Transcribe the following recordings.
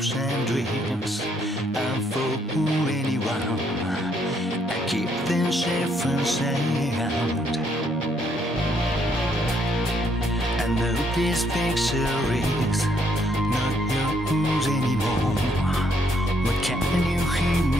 hopes and dreams and for anyone. I keep them safe and sound. I know this picture is not yours anymore. But can you hear me?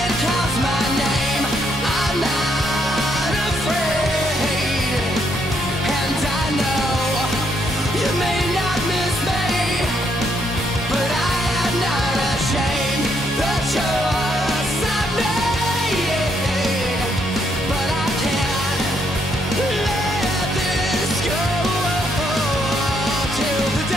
it costs my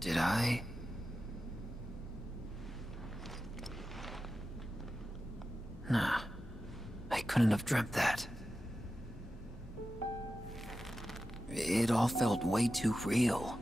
Did I? Nah. I couldn't have dreamt that. It all felt way too real.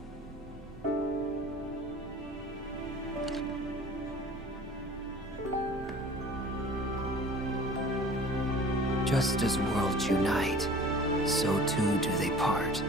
Just as worlds unite, so too do they part.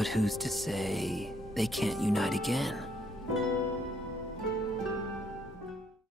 But who's to say they can't unite again?